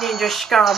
Ninja scum!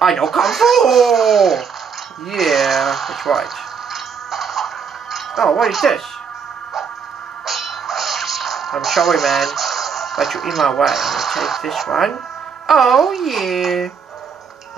I know Kung Fu! Yeah, that's right. Oh, what is this? I'm sorry, man, but you're in my way. Gonna take this one. Oh, yeah.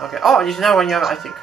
Okay, oh, there's another one here, I think.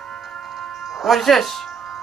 What is this?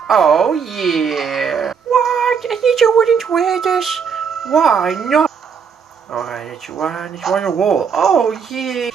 Oh, yeah. What? I think you wouldn't wear this. Why not? Oh, Alright, it's one, it's one wall. Oh, yeah.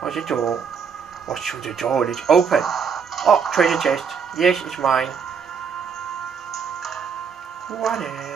What's the door? What's through the door? It's open. Oh, treasure chest. Yes, it's mine. One in.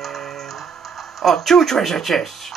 Oh, two treasure chests.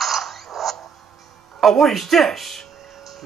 Oh, what is this?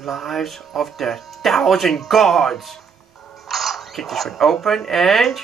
Lives of the Thousand Gods. Get this one open and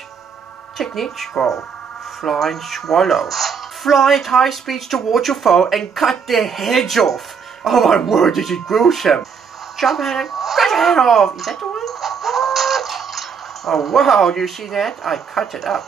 technique scroll. Flying swallow. Fly at high speeds towards your foe and cut their heads off. Oh my word, this is gruesome. Jump ahead and cut your head off. Is that the one? What? Oh wow, do you see that? I cut it up.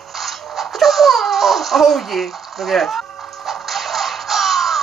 Oh yeah, look at that.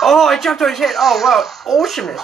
Oh, I jumped on his head. Oh wow, awesomeness.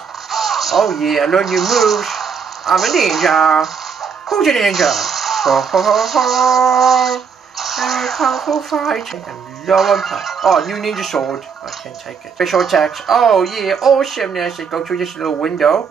Oh yeah, I learned new moves. I'm a ninja. Who's a ninja? Ho ho ho ho. I kung fu fight. And low on punch. Oh, new ninja sword. I can't take it. Special attacks. Oh yeah, awesomeness. I go through this little window.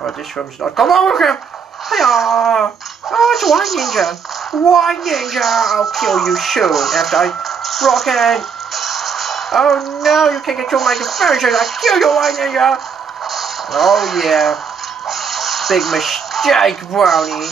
Oh, this room's not. Come on, Wickham. Hiya. Oh, it's a White Ninja. White Ninja. I'll kill you soon after I rocket. Oh no, you can't control my defense. I kill you, Ninja. Oh yeah. Big mistake, Brownie.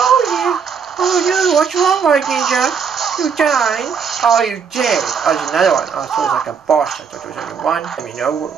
Oh yeah. Oh no, what's wrong, White Ninja? You died? Oh, you did. Oh, there's another one. Oh, so it was like a boss. I thought there was only one. Let me know.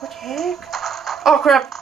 What the heck? Oh crap.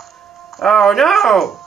Oh no.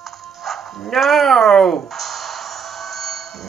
No.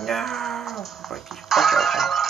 No. Break these.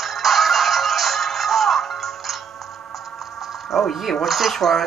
Oh yeah, what's this one?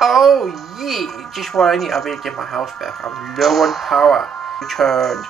Oh yeah, just what I need. I better get my house back. I'm low on power. Returned.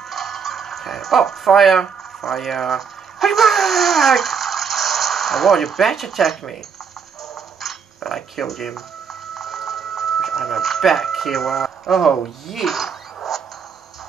Okay. Oh, fire, fire. I'm back! Oh, wow, your bat attacked me. But I killed him. I'm a bat killer. Oh yeah.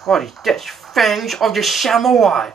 What is this? Fangs of the Samurai.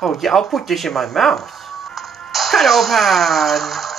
Oh yeah, I'll put this in my mouth. Cut open!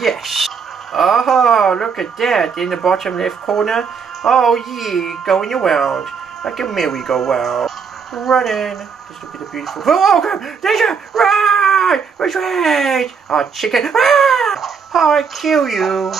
Yes. Oh, look at that in the bottom left corner. Oh yeah, going around like a merry-go-round. Running. Just look at the beautiful. Oh, okay. Danger! Run! Retreat! Oh, chicken. Ah! Oh, I kill you.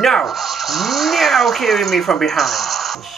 No. No killing me from behind.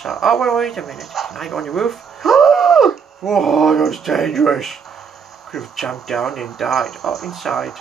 So, oh, wait, wait a minute. Can I go on the roof? oh, that's dangerous. Could have jumped down and died. Oh, inside.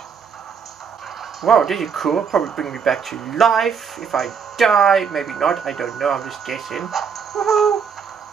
Wow, this is cool. Probably bring me back to life if I die. Maybe not. I don't know. I'm just guessing. Woohoo!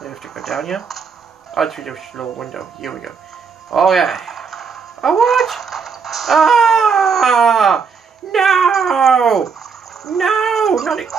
I have to go down here. Oh, through the little window. Here we go. Oh, yeah. Oh, what? Ah! No! No! Not it.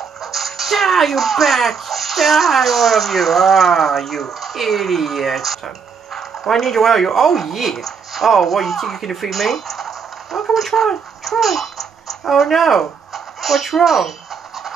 Die, you bats! Die, all of you! Ah, you idiot! Why need to wear you? Oh, yeah! Oh, what, you think you can defeat me? Oh, come on, try! Try! Oh, no! What's wrong?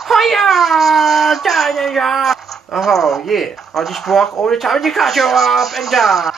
Hiya! Die! Oh, yeah. I'll just walk all the time and you cut you up and die.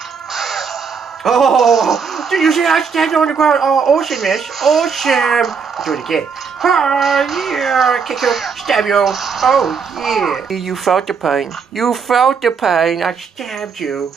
Oh, did you see I stand on the ground? Oh, awesome, miss. Awesome. Do it again. Oh, yeah. Kick you, stab you. Oh, yeah. You felt the pain. You felt the pain. I stabbed you.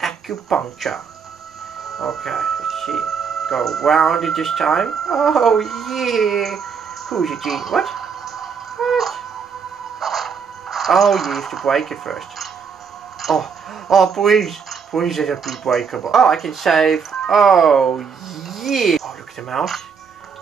Acupuncture. Okay, let's see. Go round it this time. Oh, yeah. Who's it, Gene? What? What? Oh, you have to break it first. Oh, oh, please. Please let it be breakable. Oh, I can save. Oh, yeah. Oh, look at the mouse.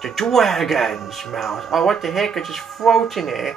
The dragon's mouse. Oh, what the heck? It's just floating there.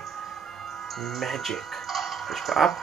Magic. Let's go up.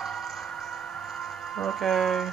Okay.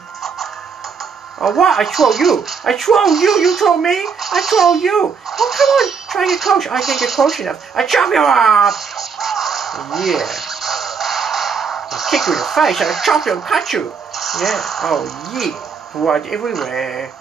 Oh, what? I throw you. I throw you. You throw me. I told you. Oh, come on. Try get close. I can't get close enough. I chop you up. Yeah. I kick you in the face. I chop you and cut you. Yeah. Oh, yeah. Blood everywhere.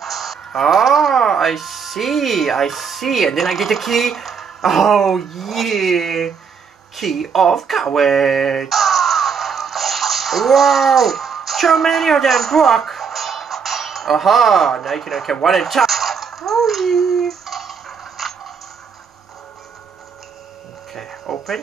Oh, I see. I see. And then I get the key. Oh, yeah. Key of coward. Whoa. Too many of them, Brock. Aha. Now you can okay one at Okay, open.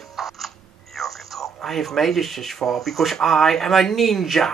I have made this this far because I am a ninja.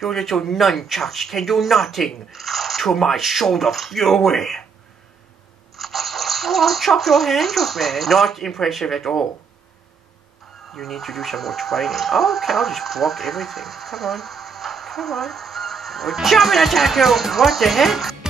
Your little nunchucks can do nothing to my shoulder fury. Oh, I'll chop your hands off, man. Not impressive at all. You need to do some more training. Oh, okay, I'll just block everything. Come on. Come on. Oh, jump and attack you! What the heck?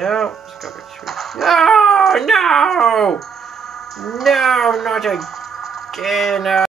No, go back to No, no! No, not again. Uh,